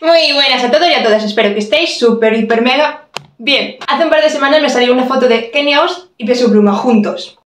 Muy buenas a todos y a todas, espero que estéis súper, hiper, mega bien. Hace un par de semanas me salió una foto de Keniaos y Peso Pluma juntos.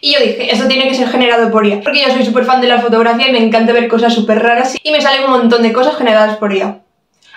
Y yo dije, esto tiene que ser generado por IA, porque yo soy súper fan de la fotografía y me encanta ver cosas súper raras y me salen un montón de cosas generadas por IA.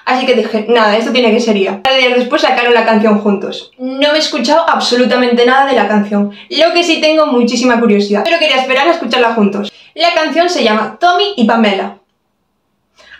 Así que dije, nada, esto tiene que ser IA. días después sacaron la canción juntos. No me he escuchado absolutamente nada de la canción, lo que sí tengo muchísima curiosidad, pero quería esperar a escucharla juntos. La canción se llama Tommy y Pamela.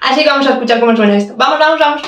Así que vamos a escuchar cómo suena esto. ¡Vamos, vamos, vamos!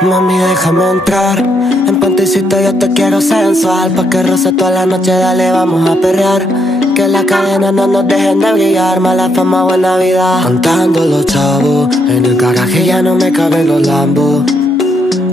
Mami, déjame entrar. En panticito yo te quiero sensual. Pa' que roce toda la noche, dale, vamos a perrear. Que la cadena no nos dejen de brillar. Mala fama, buena vida. Contando los chavos. En el garaje ya no me caben los lambos.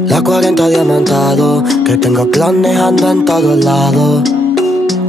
La 40 diamantado. Que tengo clones ando en todos lados.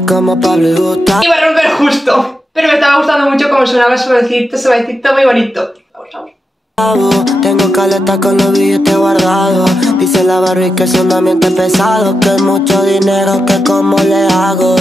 Como Pablo y Gustavo. Iba a romper justo. Pero me estaba gustando mucho cómo sonaba suavecito, suavecito, muy bonito. Vamos, vamos. Tengo caleta con los billetes guardados. Dice la Barbie que es un ambiente pesado. Que mucho dinero, que cómo le hago.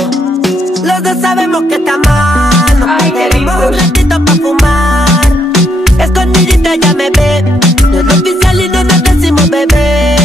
Los dos sabemos que está mal. Nos Ay, qué un ratito pa' fumar. Escondidita ya me ve. No es oficial y no nos decimos bebé.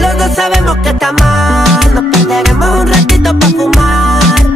Los dos sabemos que está mal. Nos perderemos un ratito pa' fumar.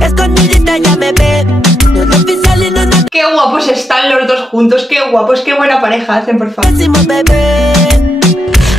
Escondidita ya me ve. No es oficial y no nos Qué guapos están los dos juntos, qué guapos, qué buena pareja hacen, por favor. decimos bebé.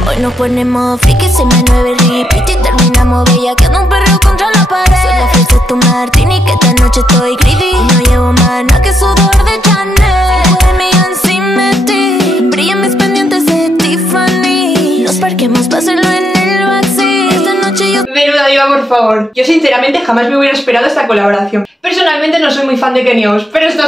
Hoy nos ponemos friki, se me nueve repeat y terminamos bella quedando un perreo contra pared. Soy la fresa tu martini, que esta noche estoy greedy. Y no llevo más nada que sudor de Chanel. Cinco de millones sin metí, brillan mis pendientes de Tiffany. Nos parquemos para hacerlo en el backseat. Esta noche yo Menuda diva, por favor. Yo sinceramente jamás me hubiera esperado esta colaboración. Personalmente no soy muy fan de Kenios, pero está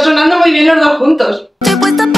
sonando muy bien los dos juntos. estoy puesta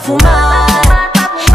fumar.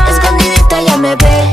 Escondidita ya me ve.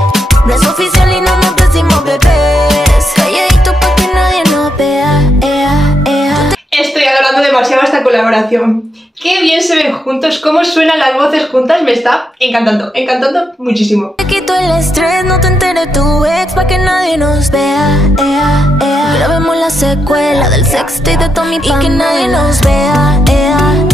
No es oficial y no nos decimos bebés. Calladito pa' que nadie nos vea. Ea, ea. Estoy adorando demasiado esta colaboración. Qué bien se ven juntos, cómo suenan las voces juntas, me está encantando, encantando muchísimo. Te quito el estrés, no te entere tu ex pa' que nadie nos vea. Ea, ea. Grabemos la secuela del sextape de Tommy y que nadie nos vea. Ea,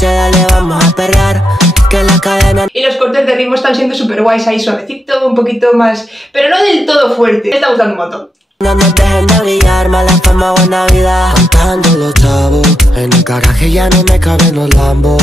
noche, dale, vamos a perrear. Que la cadena Y los cortes de ritmo están siendo súper guays ahí, suavecito, un poquito más, pero no del todo fuerte. Me está gustando un montón. No nos dejen de brillar, mala fama, buena vida. Contando los chavos, en el garaje ya no me caben los lambos.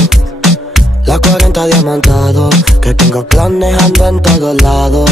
La 40 diamantado, que tengo clones ando en todos lados.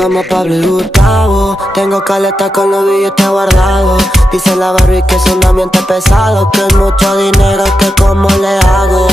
Como Pablo y Gustavo, tengo caleta con los billetes guardados. Dice la Barbie que es un ambiente pesado, que es mucho dinero, que como le hago.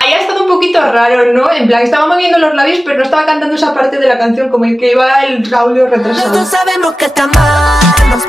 Ahí ha estado un poquito raro, ¿no? En plan, estaba moviendo los labios, pero no estaba cantando esa parte de la canción, como que iba el audio retrasado. Nosotros sabemos que está mal, nos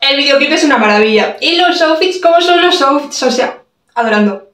El videoclip es una maravilla. Y los outfits, ¿cómo son los outfits? O sea, adorando.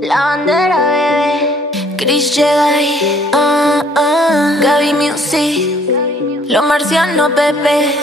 La bandera, bebé. Chris Jedi. Ah. Gaby Music. Los marcianos, bebé.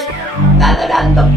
Adorando.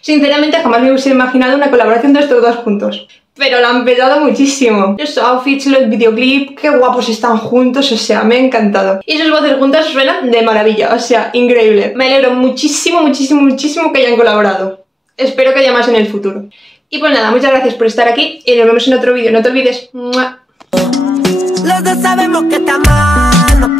Sinceramente jamás me hubiese imaginado una colaboración de estos dos juntos. Pero la han petado muchísimo. Los outfits, los videoclips, qué guapos están juntos, o sea, me ha encantado. Y sus voces juntas suenan de maravilla, o sea, increíble. Me alegro muchísimo, muchísimo, muchísimo que hayan colaborado. Espero que haya más en el futuro. Y pues nada, muchas gracias por estar aquí y nos vemos en otro vídeo. No te olvides. Los dos sabemos que está mal, nos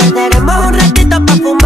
perderemos un